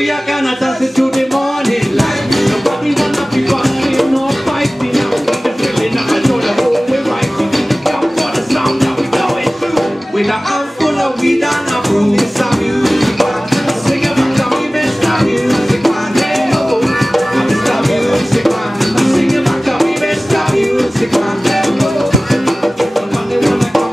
Σοφία κάνα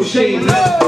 no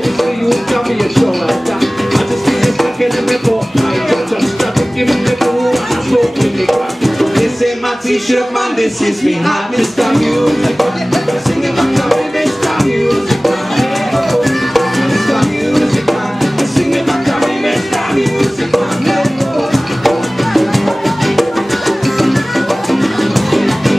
we see you, tell me a show like that. I just see you cracking in the thought. I got just stop and me the boo. I smoke with the crack. This ain't my t-shirt, man. This is me hot. Mr. Music.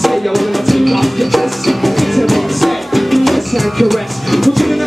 say, yo, I'm gonna take off your dress. Kiss and upset, kiss and caress.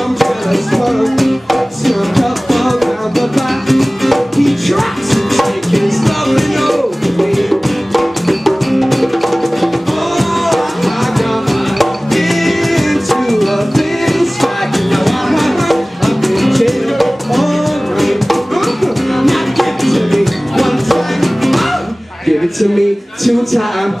Give it to me two times.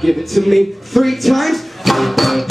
Give it to me three times.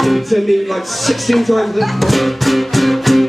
Give it to me like 16 times.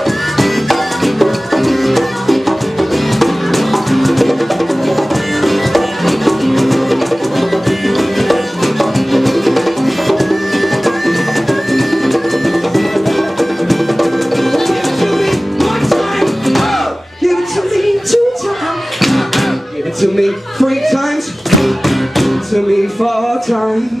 only for time.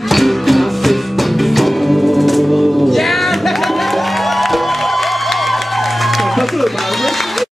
Yeah!